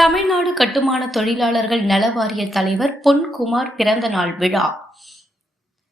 தமிழ்நாடு கட்டுமான தொழிலாளர்கள் நலவாரிய தலைவர் பொன்குமார் பிறந்த நாள் விழா.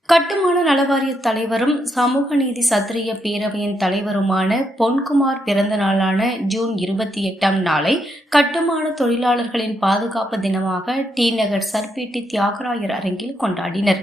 கட்டுமான நலவாரிய தலைவரும் சமூக நீதி சத்திரிய பேரவையின் தலைவருமான பொன்குமார் பிறந்த நாளான ஜூன் இருபத்தி எட்டாம் நாளை கட்டுமான தொழிலாளர்களின் பாதுகாப்பு தினமாக டி நகர் சர்பேட்டி தியாகராயர் அரங்கில் கொண்டாடினர்.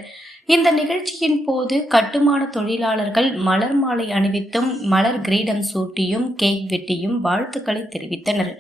இந்த நிகழ்ச்சியின் போது கட்டுமான தொழிலாளர்கள் மலர் மாலை அணிவித்தும் மலர் கிரீடம் சூட்டியும் கேக் வெட்டியும் வாழ்த்துக்களை தெரிவித்தனர்.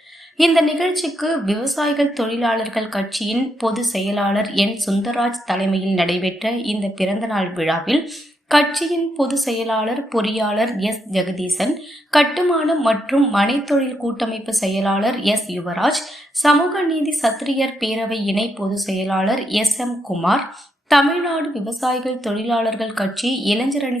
இந்த நிகழ்ச்சிக்கு விவசாயிகள் தொழிலாளர்கள் கட்சியின் பொது செயலாளர் என். சுந்தரராஜ் தலைமையில் நடைபெற்ற இந்த பிறந்தநாள் விழாவில் கட்சியின் பொது செயலாளர் பொறியாளர் எஸ். ஜெகதீசன் கட்டுமானம் மற்றும் மனைத்தொழில் கூட்டமைப்பு செயலாளர் எஸ். யுவராஜ் சமூக நீதி சத்திரியர் பேரவை இணை பொது செயலாளர் எஸ். எம். குமார் தமிழ்நாடு விவசாயிகள் தொழிலாளர்கள் கட்சி இளைஞரணி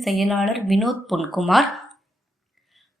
செயலாளர் வினோத் பொன்குமார்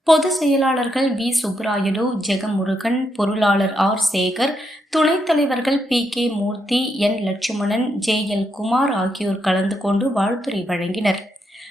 பொது செயலாளர்கள் வி. சுப்ராயலு ஜெகமுருகன் பொருளாளர் ஆர். சேகர் துணைத் தலைவர்கள் P. K. Murthy N. Lakshmanan J. L. Kumar ஆகியோர் கலந்து கொண்டு வாழ்த்துரை வழங்கினர்.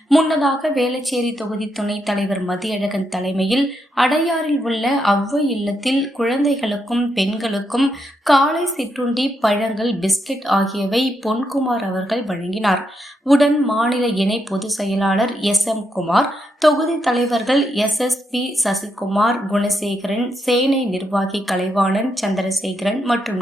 முன்னதாக வேளச்சேரி தொகுதி துணைத் தலைவர் மதியழகன் தலைமையில் அடையாறில் உள்ள அவ்வை இல்லத்தில் குழந்தைகளுக்கும் பெண்களுக்கும் காலை சிற்றுண்டி பழங்கள் பிஸ்கட் ஆகியவை பொன்குமார் அவர்கள் வழங்கினார். உடன் மாநில இணை பொதுச் செயலாளர் எஸ். எம். குமார் தொகுதி தலைவர்கள் S. S. P. Sasikumar Gunasekaran சேனை நிர்வாகி கலைவாணன் சந்திரசேகரன் மற்றும்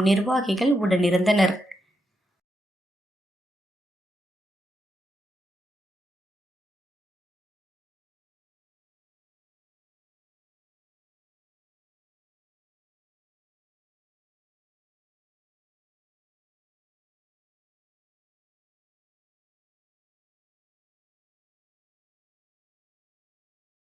நிர்வாகிகள் உடனிருந்தனர்.